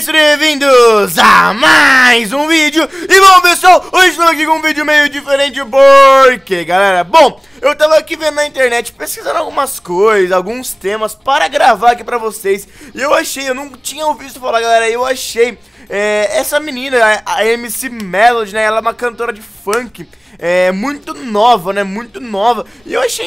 sejam bem-vindos a mais um vídeo E bom, pessoal, hoje estou aqui com um vídeo meio diferente porque, galera, bom Eu tava aqui vendo na internet, pesquisando algumas coisas, alguns temas para gravar aqui pra vocês E eu achei, eu não tinha ouvido falar, galera, eu achei é, essa menina, a MC Melody, né, ela é uma cantora de funk é, muito nova, né? Muito nova. E eu achei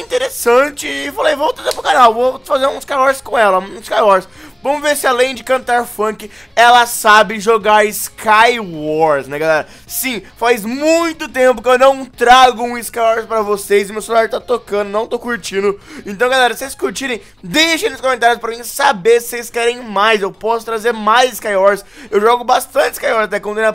interessante e falei, vou trazer pro canal, vou fazer uns Skywars com ela, uns Skywars. Vamos ver se além de cantar funk, ela sabe jogar Skywars, né, galera? Sim, faz muito tempo que eu não trago um Skywars pra vocês e meu celular tá tocando, não tô curtindo. Então, galera, se vocês curtirem, deixem nos comentários pra mim saber se vocês querem mais. Eu posso trazer mais Skywars. Eu jogo bastante Skywars, até quando não pra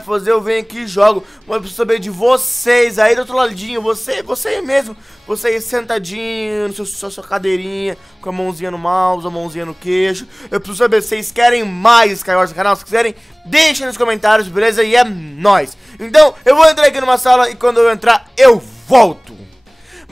fazer, eu venho aqui e jogo. Mas eu preciso saber de vocês aí do outro ladinho, você, você mesmo. Você aí sentadinho, no seu, sua, sua cadeirinha, com a mãozinha no mouse, a mãozinha no queixo. Eu preciso saber se vocês querem mais Skywars no canal. Se quiserem, deixem nos comentários, beleza? E é nóis. Então, eu vou entrar aqui numa sala e quando eu entrar, eu volto.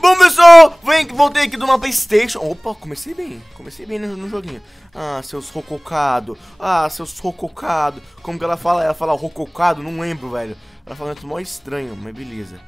Bom, pessoal, vem, voltei aqui do uma Playstation. Opa, comecei bem, comecei bem no, no joguinho. Ah, seus rococado, ah, seus rococado. Como que ela fala? Ela fala rococado? Não lembro, velho. Ela fala muito mó estranho, mas beleza.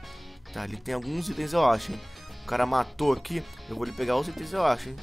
Tá, ali tem alguns itens, eu acho, hein. O cara matou aqui, eu vou lhe pegar os itens, eu acho, hein.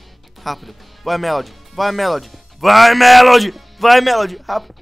Rápido. Vai, Melody. Vai, Melody. Vai, Melody. Vai, Melody. Rápido.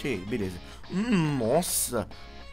Cheio, beleza. Hum, nossa.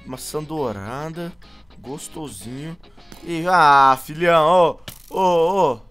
Maçã dourada. Gostosinho. E, ah, filhão. Ô, ô, ô.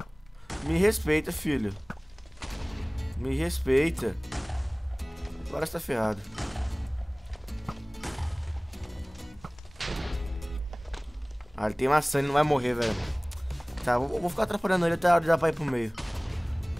Me respeita, filho. Me respeita. Agora está ferrado. Ah, ele tem maçã, ele não vai morrer, velho. Tá, vou, vou, ficar atrapalhando ele até a hora de dar pra ir pro meio.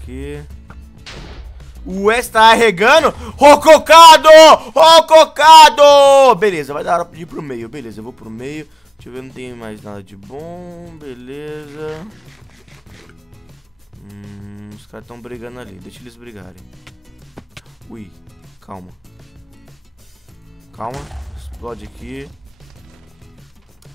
Aqui. O S tá arregando. Rococado! Rococado! Beleza, vai dar hora de ir pro meio. Beleza, eu vou pro meio. Deixa eu ver, não tem mais nada de bom. Beleza. Hum, os caras estão brigando ali. Deixa eles brigarem. Ui, calma. Calma. Explode aqui.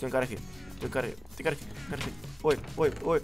Tem um cara aqui. Tem um cara aqui. Tem cara aqui. Tem cara aqui. Oi, oi, oi.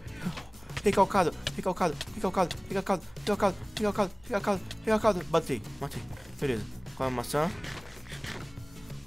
Recalcado, recalcado, recalcado, recalcado, recalcado, recalcado, recalcado, recalcado. Batei, matei. Beleza. Come maçã.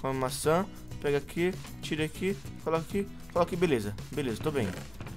Come maçã. Pega aqui, tira aqui, coloca aqui, coloca aqui. Beleza, beleza, tô bem.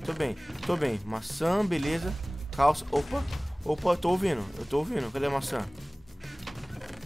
Tô bem, tô bem. Maçã, beleza. Calça. Opa, opa, tô ouvindo. Eu tô ouvindo. Cadê a maçã?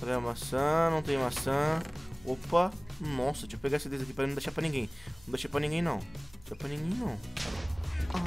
Cadê a maçã? Não tem maçã. Opa, nossa, deixa eu pegar esse aqui pra não deixar pra ninguém. Não deixar pra ninguém, não. Não deixar pra ninguém, não.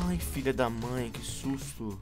Ai, filha da mãe, que susto.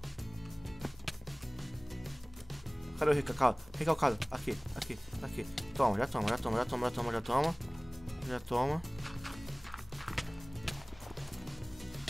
Cadê o recalcado? Recalcado. Aqui, aqui, aqui. Toma, já toma, já toma, já toma, já toma, já toma. Já toma.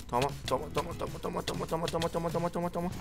Toma, toma, toma, toma, toma, toma, toma, toma, toma, toma, toma, toma.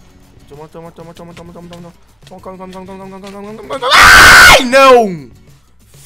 Toma, toma, toma, toma, toma, toma, toma. Toma, come, come, come, come, come, come, come, come. Ai, não!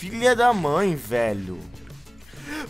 Filha da mãe, velho.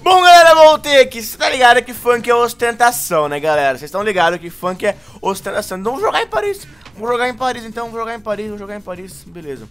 Bom, galera, voltei aqui. Você tá ligado que funk é ostentação, né, galera? Vocês estão ligados que funk é ostentação. Então vamos jogar em Paris. Vamos jogar em Paris, então. Vamos jogar em Paris, vamos jogar em Paris. Beleza.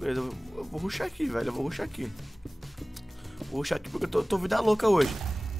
Beleza, eu vou ruxar aqui, velho. Eu vou ruxar aqui. Vou ruxar aqui porque eu tô, tô vida louca hoje.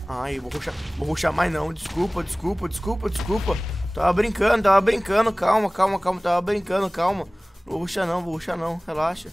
Ai, vou ruxar. Vou ruxar mais não. Desculpa, desculpa, desculpa, desculpa. Tava brincando, tava brincando. Calma, calma, calma. Tava brincando, calma. Vou ruxar não, vou ruxar não. Relaxa.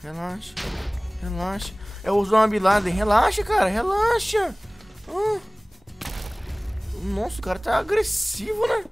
Relaxa. Relaxa. É o Osama Bin. Relaxa, cara. Relaxa. Ah. Nossa, o cara tá agressivo, né?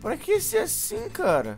Pra que ser assim, cara?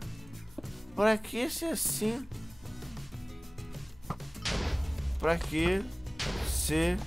Pra que ser assim? Pra que ser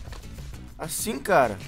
assim, cara?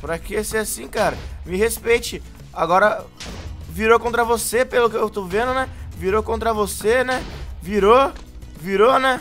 Pra que ser assim, cara? Me respeite. Agora virou contra você, pelo que eu tô vendo, né? Virou contra você, né? Virou? Virou, né?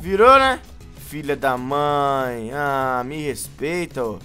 Virou, né? Filha da mãe. Ah, me respeita, ó.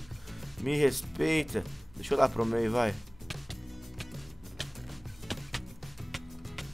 Me respeita. Deixa eu lá pro meio, vai.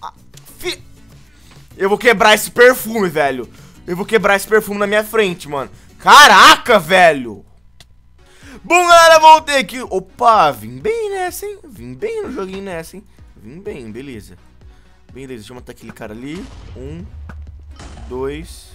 Ah, fi... Eu vou quebrar esse perfume, velho. Eu vou quebrar esse perfume na minha frente, mano. Caraca, velho. Bom, galera, voltei aqui. Opa, vim bem nessa, hein? Vim bem no joguinho nessa, hein? Vim bem, beleza. Beleza, deixa eu matar aquele cara ali. Um, dois,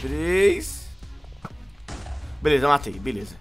três. Beleza, matei, beleza.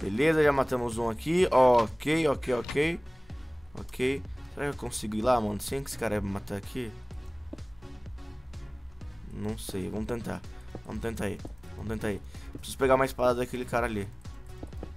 Beleza, já matamos um aqui. Ok, ok, ok. Ok. Será que eu consigo ir lá, mano? Sem que esse cara vai matar aqui? Não sei, vamos tentar. Vamos tentar aí. Vamos tentar aí. Preciso pegar uma espada daquele cara ali.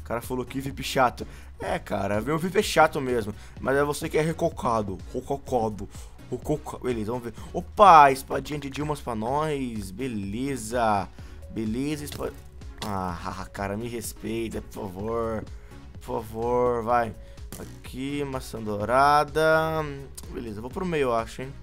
O cara falou que VIP chato. É, cara, meu VIP é chato mesmo. Mas é você que é recocado. Recocado. Recocado. Beleza, vamos ver. Opa, espadinha de Dilmas pra nós. Beleza. Beleza, espadinha. Ah, cara, me respeita, por favor. Por favor, vai. Aqui, maçã dourada. Beleza, vou pro meio, eu acho, hein.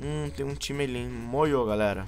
Hum, tem um time ali, hein. Moiou, galera.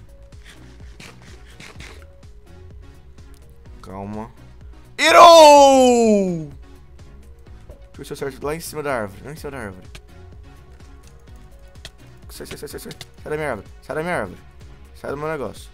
Calma. Irou! Eu acerto lá em cima da árvore. Lá em cima da árvore. Sai, sai, sai, sai, sai. Sai da minha árvore. Sai da minha árvore. Sai do meu negócio.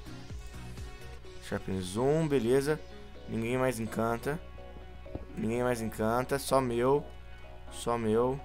Sharpen Zoom, beleza. Ninguém mais encanta. Ninguém mais encanta. Só meu. Só meu.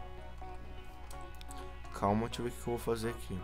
Calma, deixa eu ver o que eu vou fazer aqui.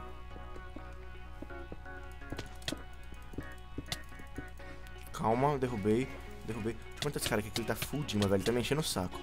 Calma, derrubei. Derrubei. Matar esse cara aqui que ele tá full mas velho. Tá me enchendo o saco.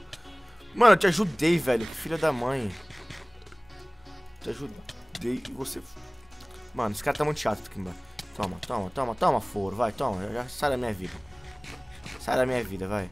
Mano, eu te ajudei, velho. Que filha da mãe. Te ajudei e você... Mano, esse cara tá muito chato aqui embaixo. Toma, toma, toma, toma, foro, vai, toma. Já, sai da minha vida. Sai da minha vida, vai.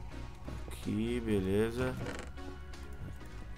Aqui, beleza.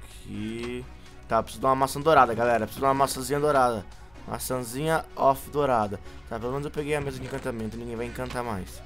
Aqui. Tá, preciso de uma maçã dourada, galera. Preciso de uma maçãzinha dourada. Maçãzinha off dourada. Tá, pelo menos eu peguei a mesa de encantamento. Ninguém vai encantar mais.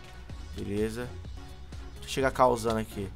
Beleza. Deixa eu chegar causando aqui.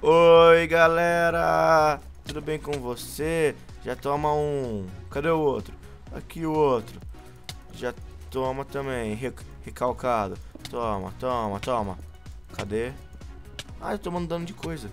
Oi, galera. Tudo bem com você? Já toma um. Cadê o outro? Aqui o outro. Já Toma também, recalcado. Toma, toma, toma. Cadê? Ah, eu tô tomando dano de coisa.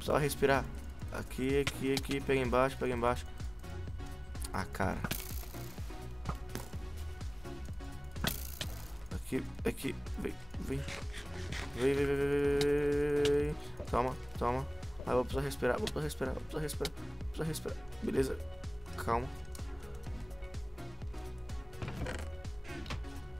Só respirar. Aqui, aqui, aqui. Pega embaixo, pega embaixo. Ah, cara. Aqui, aqui. Vem, vem. Vem, vem, vem. Toma, toma. Ah, vou precisar respirar, vou precisar respirar, vou precisar respirar. Vou precisar respirar. Beleza. Calma.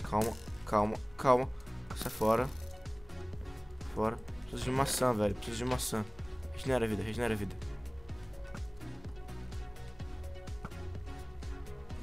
Calma, calma, calma. Sai fora. Fora. Preciso de maçã, velho. Preciso de maçã. Regenera a vida, regenera a vida.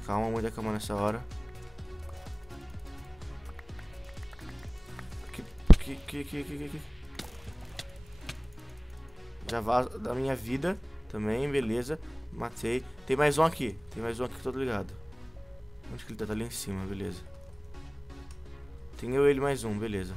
Calma, muita calma nessa hora. Aqui, aqui, aqui, aqui, aqui, aqui. Já vaza da minha vida também, beleza. Matei. Tem mais um aqui. Tem mais um aqui todo ligado. Onde que ele tá? Tá ali em cima, beleza. Tem eu ele mais um, beleza.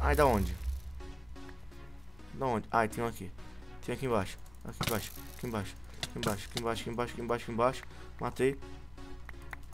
Ai, da onde? Da onde? Ai, tem um aqui. Tem aqui embaixo. Aqui embaixo. Aqui embaixo. Aqui embaixo. Aqui embaixo. Aqui embaixo. Aqui embaixo. Aqui embaixo. Matei.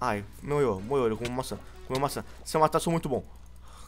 Ai, moeu. Moeu ele com maçã. Comeu maçã. Se eu matar, sou muito bom.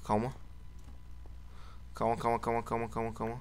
Calma. Calma, calma, calma, calma, calma, calma.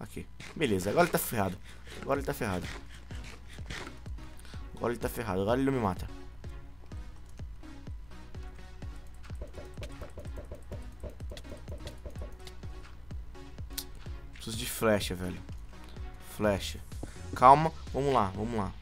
Aqui. Beleza, agora ele tá ferrado. Agora ele tá ferrado. Agora ele tá ferrado. Agora ele não me mata. Preciso de flecha, velho. Flecha. Calma. Vamos lá, vamos lá.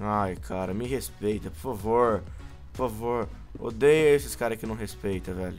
Ai, cara, me respeita, por favor. Por favor. Odeio esses caras que não respeitam, velho.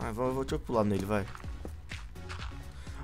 Ai, vou, vou, deixa eu pular nele, vai.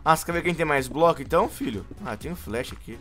Ah, você quer ver quem tem mais bloco então, filho? Ah, tem um flash aqui.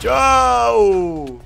Tchau!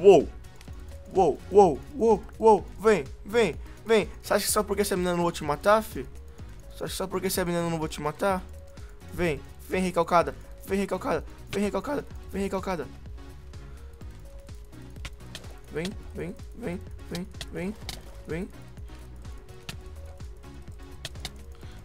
Uou! Uou, uou, uou, uou, vem, vem, vem. Você acha que só porque essa menina não vou te matar, filho? Você que só porque essa menina não vou te matar? Vem, vem recalcada, vem recalcada, vem recalcada, vem recalcada. Vem, vem, vem, vem, vem, vem.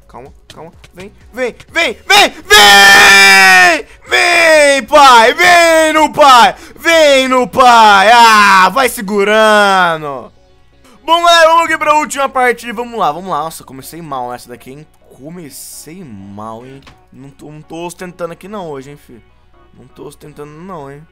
Calma, calma. Vem, vem, vem, vem, vem! Vem, pai! Vem no pai! Vem no pai! Ah, vai segurando! Bom, galera, vamos aqui pra última partida. Vamos lá, vamos lá. Nossa, comecei mal essa daqui, hein? Comecei mal, hein? Não tô, não tô ostentando aqui não hoje, hein, filho? Não tô ostentando não, hein?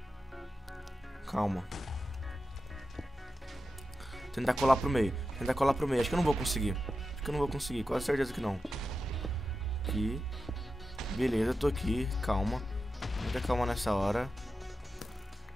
Calma. Tentar colar pro meio. Tentar colar pro meio. Acho que eu não vou conseguir. Acho que eu não vou conseguir, quase certeza que não. Aqui. Beleza, tô aqui, calma. Muita calma nessa hora.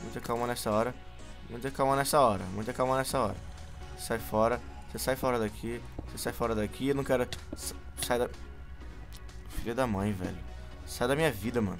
Muita calma nessa hora. Muita calma nessa hora. Muita calma nessa hora. Sai fora. Você sai fora daqui. Você sai fora daqui. Eu não quero. Sai da. Filha da mãe, velho. Sai da minha vida, mano.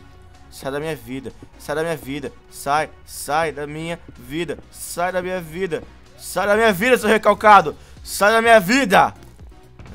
Sai da minha vida. Sai da minha vida. Sai. Sai da minha vida. Sai da minha vida. Sai da minha vida, seu recalcado. Sai da minha vida.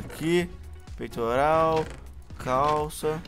Aqui. Peitoral. Calça.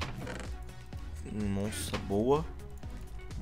Nossa, boa.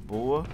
Boa.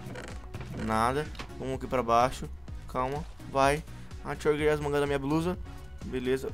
Nada. Vamos aqui pra baixo. Calma. Vai. Ah, deixa eu erguer as mangas da minha blusa. Beleza.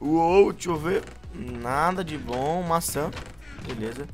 Uou, deixa eu ver. Nada de bom. Maçã. Beleza.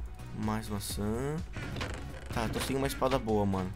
Mais maçã. Tá, tô sem uma espada boa, mano.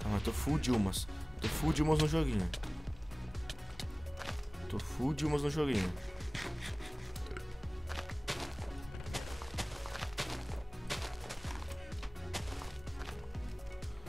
Tá, mas tô full Dilmas. Tô full Dilmas no joguinho. Tô full Dilmas no joguinho.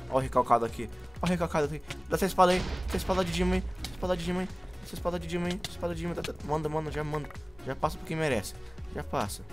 Ó o recalcado aqui. Ó o recalcado aqui. Dá essa espada aí. Essa espada de. Essa espada de Dima aí. Essa espada de Dima aí. Essa espada de Dima. Manda, manda, já manda. Já passa por quem merece. Já passa.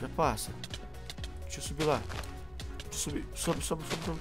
Já passa. Deixa eu subir lá. Deixa eu subir. Sobe, sobe, sobe, sobe.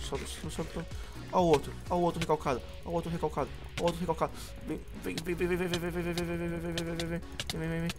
Sobe, sobe, sobe, sobe. Ó o outro. Ó o outro recalcado. Ó o outro recalcado. Ó o outro recalcado. Vem, vem, vem, vem, vem, vem, vem, vem, vem, vem, vem, vem, vem, vem, vem, vem, vem, vem.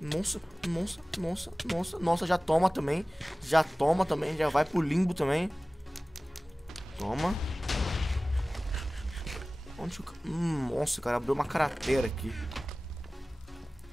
Nossa, nossa, nossa, nossa, nossa, já toma também. Já toma também, já vai pro limbo também. Toma. Onde o... Hum, nossa, o cara abriu uma cratera aqui.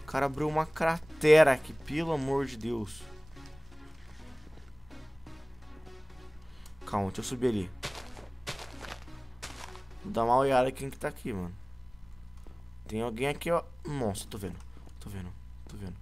O cara abriu uma cratera aqui, pelo amor de Deus. Calma, deixa eu subir ali. Vou dar uma olhada quem que tá aqui, mano. Tem alguém aqui, ó. Nossa, tô vendo. Tô vendo. Tô vendo.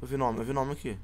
Eu vi nome, eu vi nome aqui.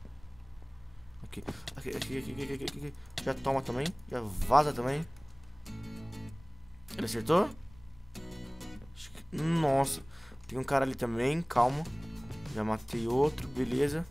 Aqui, aqui, aqui, aqui, aqui, aqui, aqui. Já toma também. Já vaza também. Ele acertou? Nossa. Tem um cara ali também, calma. Já matei outro, beleza.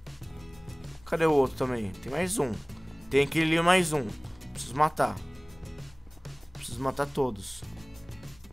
Cadê o outro também? Tem mais um. Tem aquele ali mais um. Preciso matar. Preciso matar todos.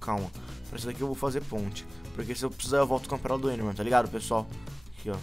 Calma. Pra isso daqui eu vou fazer ponte. Porque se eu precisar eu volto com a parada do Enderman, tá ligado, pessoal? Aqui, ó.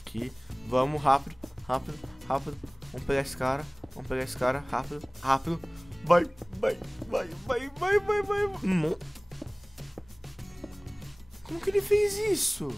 Aqui. Vamos, rápido, rápido, rápido. Vamos pegar esse cara. Vamos pegar esse cara, rápido, rápido. Vai, vai, vai, vai, vai, vai, vai. Não. Como que ele fez isso?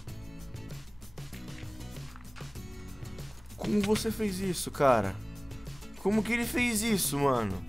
Como você fez isso, cara? Como que ele fez isso, mano?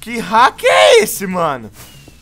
Que hack é esse, mano?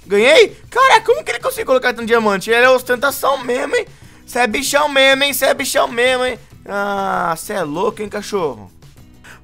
Ganhei? Cara, como que ele conseguiu colocar tanto diamante? Ele é ostentação mesmo, hein? Você é bichão mesmo, hein? Você é bichão mesmo, hein? Ah, você é louco, hein, cachorro?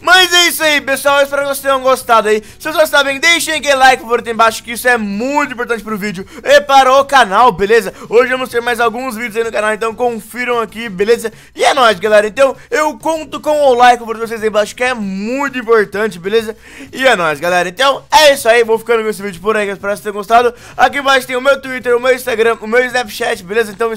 Mas é isso aí, pessoal. Eu espero que vocês tenham gostado aí. Se vocês gostaram, deixem aquele like, por favor, embaixo, que isso é muito importante pro vídeo e para o canal, beleza? Hoje vamos ter mais alguns vídeos aí no canal, então confiram aqui, beleza? E é nóis, galera. Então, eu conto com o like, por vocês aí embaixo, que é muito importante, beleza? E é nóis, galera. Então, é isso aí. Vou ficando com esse vídeo por aí, espero que vocês tenham gostado. Aqui embaixo tem o meu Twitter, o meu Instagram, o meu Snapchat, beleza? Então me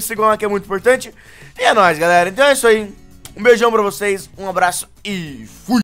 sigam lá, que é muito importante. E é nóis, galera. Então é isso aí. Um beijão pra vocês, um abraço e fui!